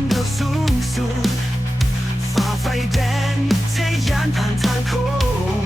ความเร็วสูงสุดฝ่าไฟแดงทะยานผ่านทางโค้ง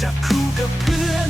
จับคู่กับเพื่อน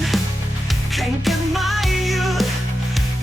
แข่งกันไม่หยุด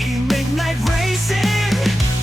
E-Make Night Racing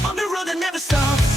on the road that never stops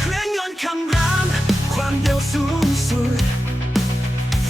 เคลื่อนยนต์คำรามความเร็วสูงสุด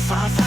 ฝ่าไฟ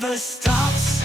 never stops.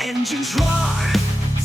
Engines roar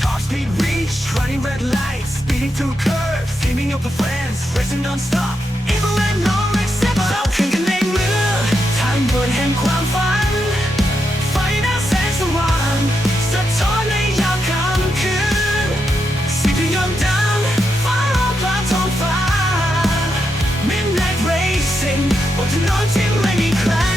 Top speed reach Running red lights Speeding through curves Seeming up the friends. Racing non-stop. Evil and no except Falcon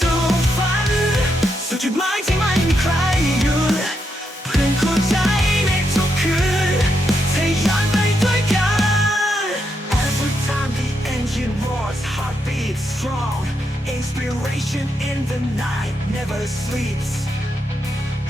สู่ฝัน สู่จุดหมายที่ไม่มีใครอยู่เพื่อนคู่ใจในทุกคืนจะย้อนไปด้วยกัน Every time the engine roars heartbeat strong Inspiration in the night never sleeps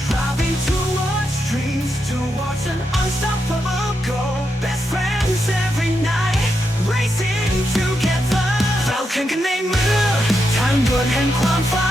Driving towards dreams towards an unstoppable วนแห่งความฝัน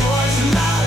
boys and